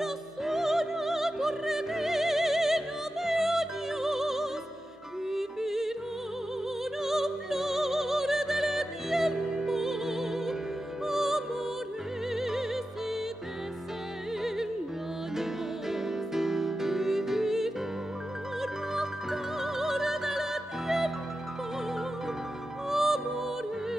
Arsigia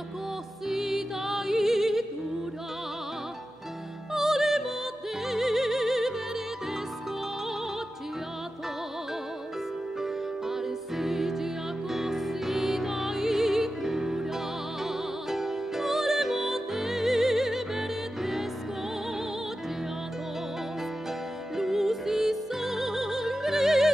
raccourci